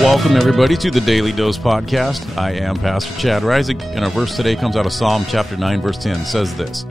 welcome everybody to the Daily Dose Podcast. I am Pastor Chad Rizik, and our verse today comes out of Psalm chapter 9, verse 10. Says this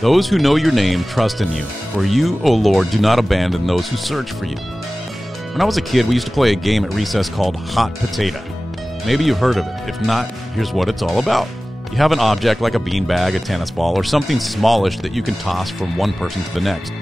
Those who know your name trust in you, for you, O Lord, do not abandon those who search for you. When I was a kid, we used to play a game at recess called Hot Potato. Maybe you've heard of it. If not, here's what it's all about. You have an object like a beanbag, a tennis ball, or something smallish that you can toss from one person to the next.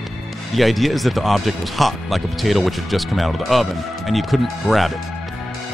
The idea is that the object was hot, like a potato which had just come out of the oven, and you couldn't grab it.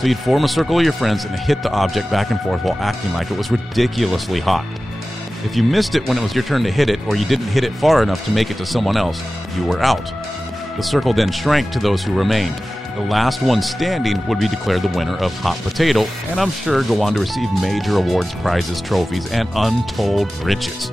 So you'd form a circle of your friends and hit the object back and forth while acting like it was ridiculously hot. If you missed it when it was your turn to hit it, or you didn't hit it far enough to make it to someone else, you were out. The circle then shrank to those who remained. The last one standing would be declared the winner of Hot Potato, and I'm sure go on to receive major awards, prizes, trophies, and untold riches.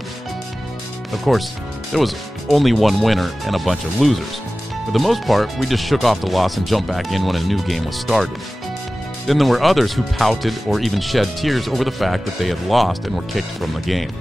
Of course, there was only one winner and a bunch of losers. For the most part, we just shook off the loss and jumped back in when a new game was started. Then there were others who pouted or even shed tears over the fact that they had lost and were kicked from the game.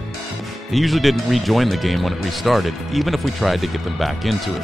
They usually didn't rejoin the game when it restarted, even if we tried to get them back into it.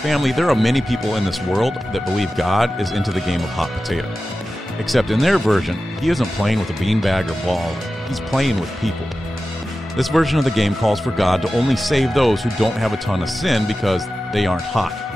Family, there are many people in this world that believe God is into the game of hot potato. Except in their version, he isn't playing with a beanbag or ball, he's playing with people. This version of the game calls for God to only save those who don't have a ton of sin because they aren't hot.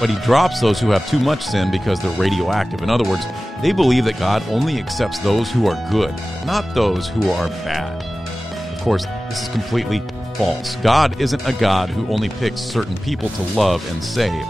But he drops those who have too much sin because they're radioactive. In other words, they believe that God only accepts those who are good, not those who are bad. Of course, this is completely false. God isn't a God who only picks certain people to love and save.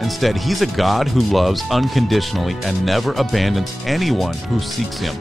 Instead, he's a God who loves unconditionally and never abandons anyone who seeks him.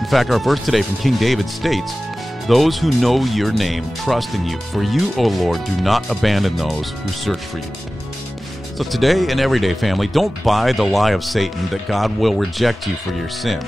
In fact, our verse today from King David states, those who know your name trust in you, for you, O Lord, do not abandon those who search for you. So today and everyday family, don't buy the lie of Satan that God will reject you for your sin.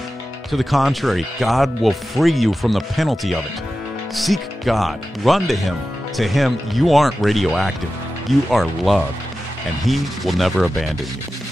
To the contrary, God will free you from the penalty of it. Seek God, run to Him. To Him, you aren't radioactive, you are loved, and He will never abandon you.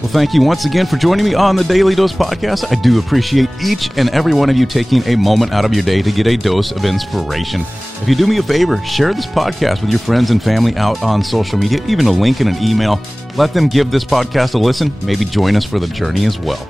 Well, thank you once again for joining me on the Daily Dose Podcast. I do appreciate each and every one of you taking a moment out of your day to get a dose of inspiration. If you do me a favor, share this podcast with your friends and family out on social media, even a link in an email. Let them give this podcast a listen. Maybe join us for the journey as well.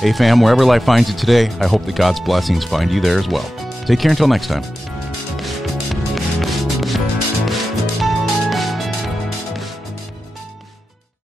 Hey, fam, wherever life finds you today, I hope that God's blessings find you there as well. Take care until next time.